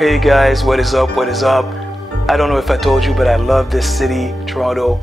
Hey guys, what is up? What is up? I don't know if I told you, but I love this city, Toronto,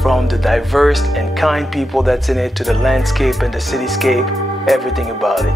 from the diverse and kind people that's in it to the landscape and the cityscape, everything about it.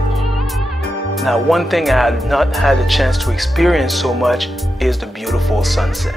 Now, one thing I had not had a chance to experience so much is the beautiful sunset.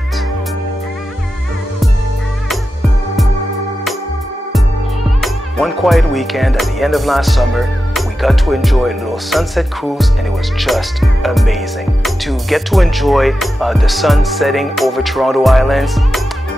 One quiet weekend at the end of last summer, got to enjoy a little sunset cruise and it was just amazing. To get to enjoy uh, the sun setting over Toronto Islands,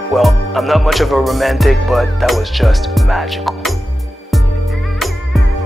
well, I'm not much of a romantic, but that was just magical.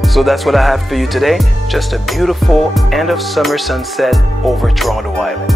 So that's what I have for you today. Just a beautiful end of summer sunset over Toronto Island.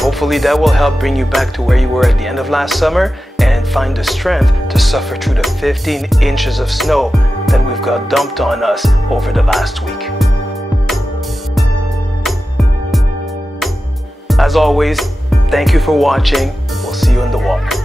Hopefully that will help bring you back to where you were at the end of last summer and find the strength to suffer through the 15 inches of snow that we've got dumped on us over the last week. As always, thank you for watching. We'll see you in the water.